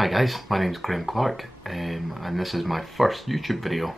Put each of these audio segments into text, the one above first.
Hi guys, my name is Graham Clark um, and this is my first YouTube video.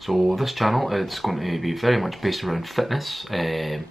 So this channel is going to be very much based around fitness. Um,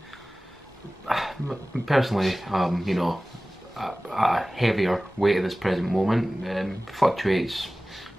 personally, um, you know, a, a, heavier weight at this present moment. Um, fluctuates,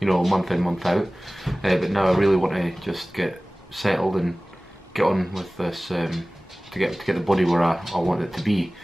you know, month in, month out. Uh, but now I really want to just get settled and get on with this um, to get to get the body where I, I want it to be.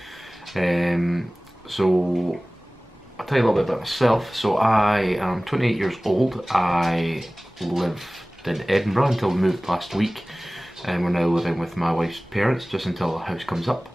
Um, so I'll tell you a little bit about myself. So I am 28 years old. I lived in Edinburgh until we moved last week and we're now living with my wife's parents just until the house comes up.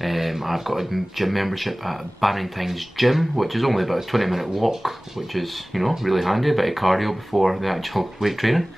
Um, I've got a gym membership at Bannatyne's Gym, which is only about a 20 minute walk, which is, you know, really handy, a bit of cardio before the actual weight training.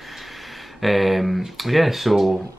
Um, yeah, so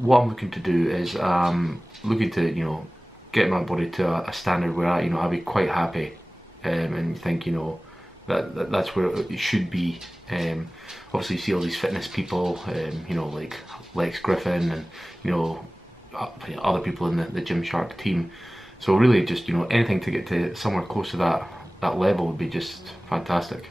what I'm looking to do is um, looking to, you know, get my body to a, a standard where I, you know, I'll be quite happy um, and think, you know, that, that, that's where it should be. Um, obviously, you see all these fitness people, um, you know, like Lex Griffin and you know other people in the, the Gymshark team. So really, just you know, anything to get to somewhere close to that that level would be just fantastic.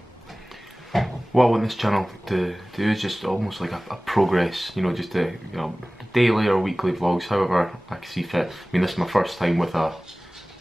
What I want this channel to do is just almost like a, a progress, you know, just to, you know daily or weekly vlogs, however I can see fit. I mean, this is my first time with a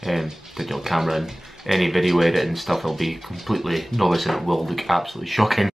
um, digital camera and any video editing stuff will be completely novice and it will look absolutely shocking.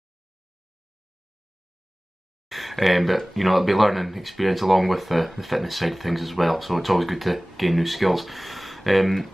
Um, but you know, it'll be learning experience along with the, the, fitness side of things as well. So it's always good to gain new skills. Um,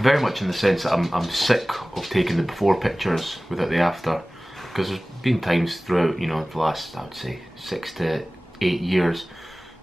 very much in the sense that I'm, I'm sick of taking the before pictures without the after. Because there's been times throughout, you know, the last, I would say, six to eight years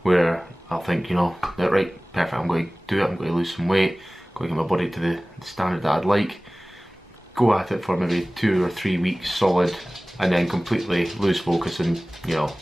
where I'll think, you know, that right, perfect, I'm going to do it, I'm going to lose some weight, going to get my body to the, the standard that I'd like. Go at it for maybe two or three weeks solid and then completely lose focus and you know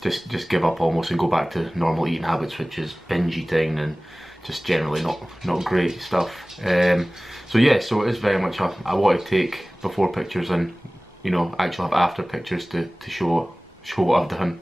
just just give up almost and go back to normal eating habits which is binge eating and just generally not not great stuff um, so yeah so it is very much a, I want to take before pictures and you know actually have after pictures to, to show show what I've done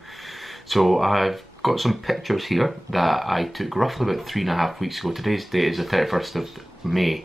so I've got some pictures here that I took roughly about three and a half weeks ago today's date is the 31st of May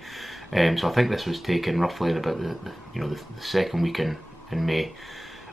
um, so I think this was taken roughly in about the, the you know the, the second week in in May,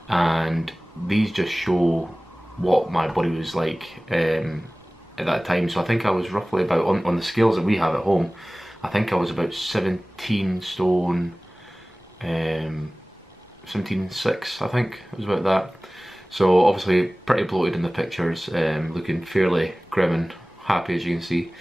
and these just show what my body was like um, at that time. So I think I was roughly about on, on the scales that we have at home. I think I was about 17 stone, um, 17.6 I think it was about that. So obviously pretty bloated in the pictures, um, looking fairly grim and happy as you can see.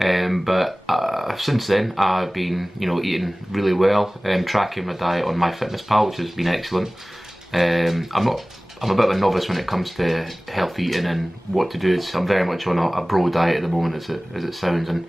Um, but uh, since then, I've been, you know, eating really well, um, tracking my diet on MyFitnessPal, which has been excellent. Um, I'm not, I'm a bit of a novice when it comes to health eating and what to do. It's, I'm very much on a, a bro diet at the moment, as it as it sounds, and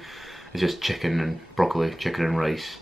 it's just chicken and broccoli, chicken and rice,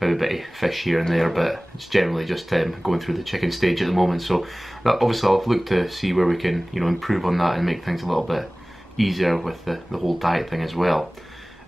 maybe a bit of fish here and there, but it's generally just um, going through the chicken stage at the moment. So obviously, I'll look to see where we can, you know, improve on that and make things a little bit easier with the, the whole diet thing as well.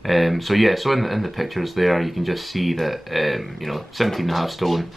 Um, so yeah, so in the, in the pictures there, you can just see that, um, you know, 17 and a half stone.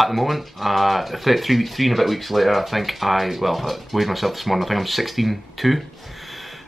At the moment, uh, three, three and a bit weeks later, I think I, well, I weighed myself this morning, I think I'm 16.2.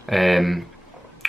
Um,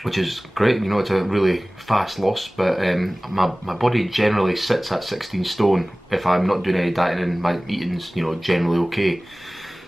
which is great, you know, it's a really fast loss, but um, my, my body generally sits at 16 stone if I'm not doing any dieting and my eating's, you know, generally okay.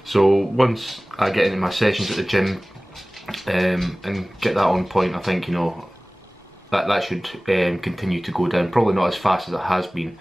So once I get into my sessions at the gym um, and get that on point, I think, you know, that that should um, continue to go down. Probably not as fast as it has been,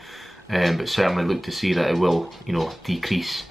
um, but certainly look to see that it will, you know, decrease.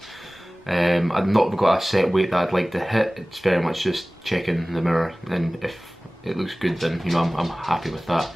Um, I've not got a set weight that I'd like to hit. It's very much just checking the mirror, and if it looks good, then you know I'm, I'm happy with that.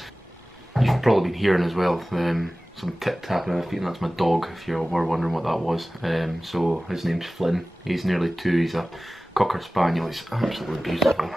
You've probably been hearing as well um, some tip tapping on the feet, and that's my dog. If you were wondering what that was, um, so his name's Flynn. He's nearly two. He's a cocker spaniel. He's absolutely beautiful.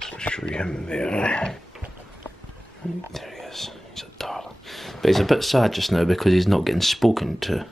Just show you him there. There he is. He's a darling. But he's a bit sad just now because he's not getting spoken to.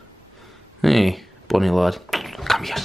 Hey, bonny lad. Come here.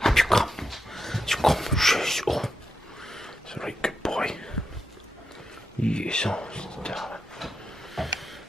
Come. You come. Oh. It's a right good boy. Yes, oh, darling.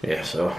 Yeah, so.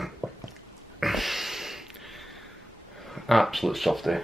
Absolute softy.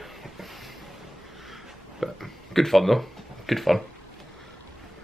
But good fun though. Good fun.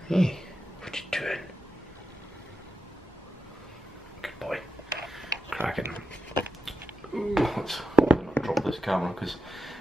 Hey, what you doing? Good boy. Cracking. Ooh, let's drop this camera because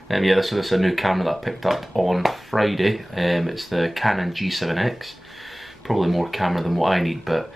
um, yeah, this, this is a new camera that I picked up on Friday. Um, it's the Canon G7X. Probably more camera than what I need, but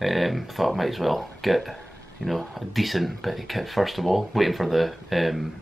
um, thought I might as well get you know a decent bit of kit first of all. Waiting for the um,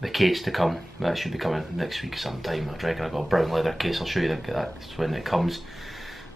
the case to come. That should be coming next week sometime. I reckon I've got a brown leather case. I'll show you that that's when it comes.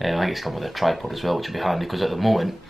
Uh, I think it's come with a tripod as well, which will be handy because at the moment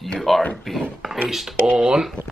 you are being based on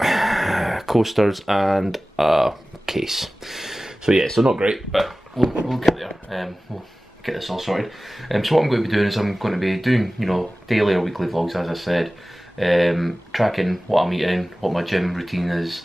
coasters and a case. So yeah, so not great, but we'll, we'll get there. Um, we'll get this all sorted. Um, so what I'm going to be doing is I'm going to be doing, you know, daily or weekly vlogs, as I said, um, tracking what I'm eating, what my gym routine is,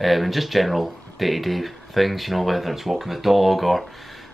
um, and just general day-to-day -day things, you know, whether it's walking the dog or,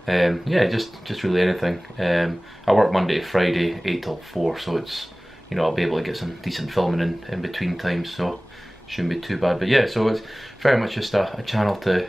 um, yeah, just just really anything. Um, I work Monday to Friday, 8 till 4, so it's, you know, I'll be able to get some decent filming in, in between times, so shouldn't be too bad. But yeah, so it's very much just a, a channel to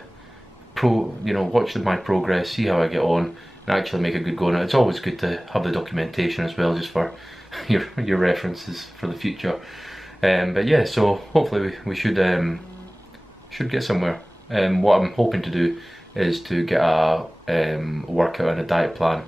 pro, you know, watch my progress, see how I get on, and actually make a good go. And it's always good to have the documentation as well, just for your your references for the future. Um, but yeah, so hopefully we, we should um, should get somewhere. Um, what I'm hoping to do is to get a um, workout and a diet plan.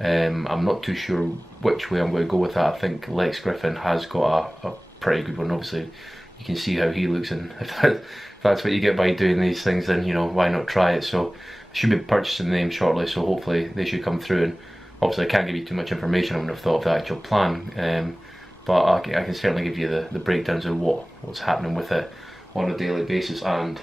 Um, I'm not too sure which way I'm going to go with that. I think Lex Griffin has got a, a pretty good one. Obviously, you can see how he looks and if, that, if that's what you get by doing these things then you know why not try it so should be purchasing them shortly so hopefully they should come through. And obviously I can't give you too much information wouldn't have thought of the actual plan um, but I can, I can, certainly give you the, the breakdowns of what what's happening with it on a daily basis and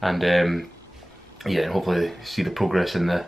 and um, yeah and hopefully see the progress in the,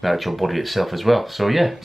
the actual body itself as well. So yeah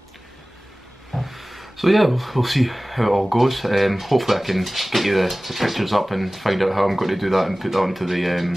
so yeah, we'll, we'll, see how it all goes. Um, hopefully I can get you the, the, pictures up and find out how I'm going to do that and put that onto the, um,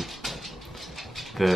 the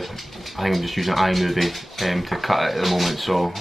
I think I'm just using iMovie um, to cut it at the moment, so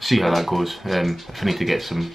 see how that goes. Um, if I need to get some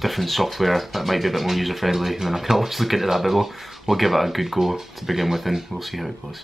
different software that might be a bit more user friendly, then I can always look into that, but we'll, we'll give it a good go to begin with and we'll see how it goes.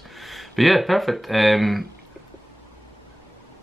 But yeah, perfect. Um,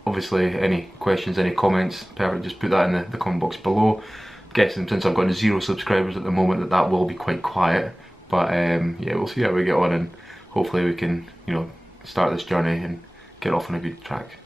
obviously, any questions, any comments, perfect, just put that in the, the comment box below guessing since I've got zero subscribers at the moment that that will be quite quiet. But um, yeah, we'll see how we get on and hopefully we can, you know, start this journey and get off on a good track.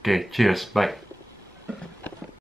Okay, cheers, bye.